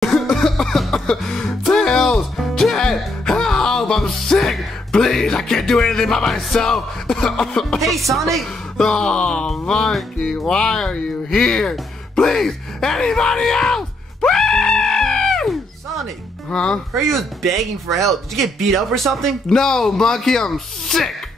Tails, Jet, help! I'm sick. Please, I can't do anything by myself. Hey, Sonic! oh, Monkey, why are you here? Please, anybody else? Please! Sonic, Huh? heard you was begging for help. Did you get beat up or something? No, Monkey, I'm sick.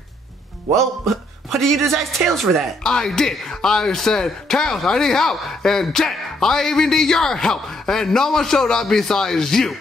Well, why did you just ask Tails for that? I did. I said, Tails, I need help. And Jet, I even need your help. And no one showed up besides you.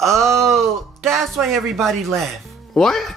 Oh, that's why everybody left. What?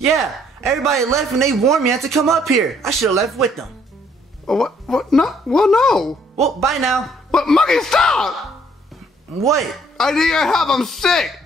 Yeah, everybody left and they warned me I had to come up here. I should have left with them. What? What? No. Well, no. Well, bye now. But Monkey, stop! What? I need your help. I'm sick.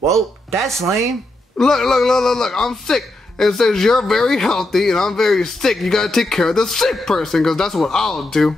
Well, that's lame. Look, look, look, look, look. I'm sick. It says you're very healthy and I'm very sick. You gotta take care of the sick person because that's what I'll do.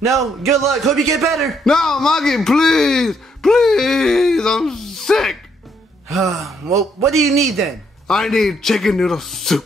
No, good luck. Hope you get better. No, Monkey, please, please. I'm sick. well, what do you need then? I need chicken noodle soup.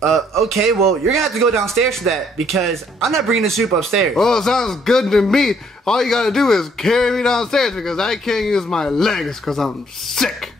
Uh, okay, well, you're gonna have to go downstairs for that because I'm not bringing the soup upstairs. Oh, sounds good to me. All you gotta do is carry me downstairs because I can't use my legs because I'm sick.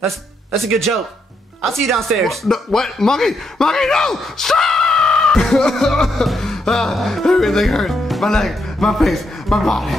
That's that's a good joke. I'll see you downstairs. No, what? Monkey? Monkey, no! Stop! Ah, everything hurts. My leg, my face, my body.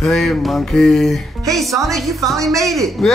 Hey, monkey. Hey, Sonic, you finally made it. Yeah,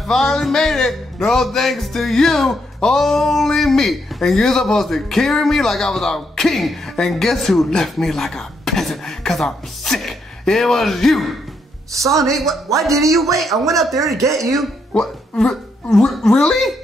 I finally made it. No thanks to you, only me. And you're supposed to carry me like I was a king. And guess who left me like a peasant? Cause I'm sick. It was you. Sonic, wh- why didn't you wait? I went up there to get you. What? R- really?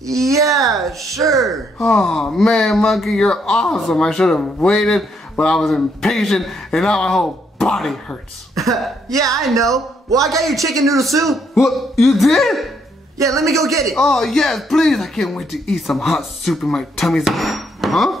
Yeah, sure. Oh man, monkey, you're awesome. I should have waited, but I was impatient, and now my whole body hurts. Yeah, I know. Well, I got your chicken noodle soup. what? You did? Yeah, let me go get it. Oh yes, please. I can't wait to eat some hot soup in my tummy's. Huh?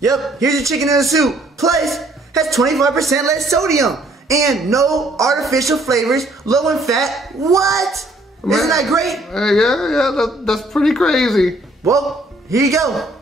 Yep, here's your chicken noodle soup. Plus, has 25% less sodium and no artificial flavors, low in fat. What? Isn't that great? Uh, yeah, yeah, that, that's pretty crazy. Well, here you go.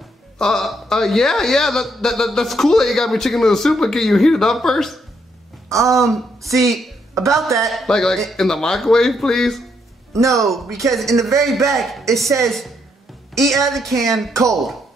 Uh, uh, yeah, yeah, that, that, that, that's cool that you got me chicken noodle soup, but can you heat it up first? Um, see, about that. Like, like in the microwave, please? No, because in the very back it says, eat out of the can cold.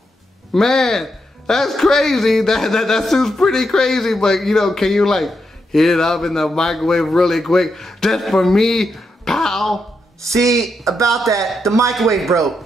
Man, that's crazy. That, that, that sounds pretty crazy, but you know, can you like heat it up in the microwave really quick just for me, pal? See, about that, the microwave broke.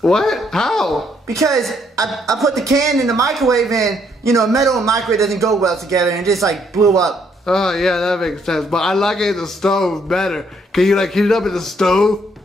What? How? Because I, I put the can in the microwave and, you know, metal and microwave doesn't go well together and it just like blew up. Oh, yeah, that makes sense. But I like it in the stove better. Can you like heat it up in the stove?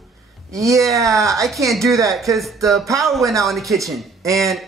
Yeah, I can't do that because the power went out in the kitchen and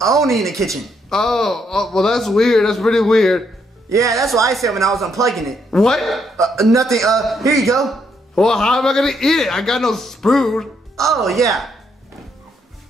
I only in the kitchen. Oh, oh, well, that's weird. That's pretty weird. Yeah, that's what I said when I was unplugging it. What? Uh, nothing, uh, here you go. Well, how am I gonna eat it? I got no spoon. Oh, yeah.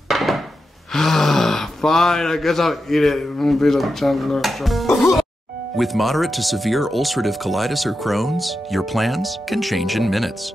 Fine, I guess I'll eat it. It won't be the chocolate. With moderate to severe ulcerative colitis or Crohn's, your plans can change in minutes.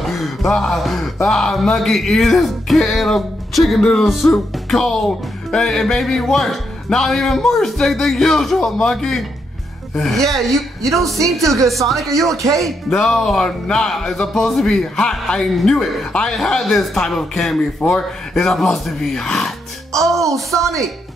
ah, ah, monkey, eat this can of chicken noodle soup cold. It, it made me worse. Now I'm even more sick than usual, monkey. Yeah, you, you don't seem too good, Sonic. Are you okay? No, I'm not. It's supposed to be hot. I knew it. I had this type of can before. It's supposed to be hot. Oh, Sonic.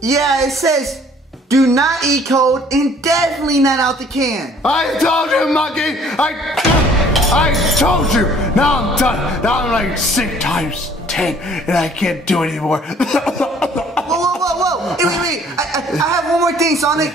Yeah, it says do not eat cold and definitely not out the can. I told you, monkey. I, I told you. Now I'm done. Now I'm like sick times ten, and I can't do it anymore. Whoa, whoa, whoa, whoa. Hey, wait, wait. I, I, I have one more thing, Sonic.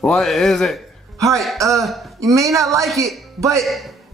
what is it? Alright, uh, you may not like it, but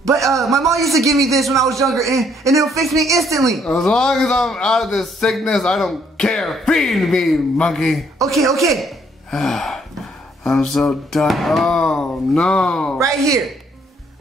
but uh my mom used to give me this when I was younger and, and it'll fix me instantly. As long as I'm out of this sickness, I don't care. Feed me, monkey. Okay, okay. I'm so done. Oh no. Right here.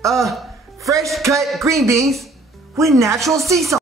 Uh fresh cut green beans with natural sea salt.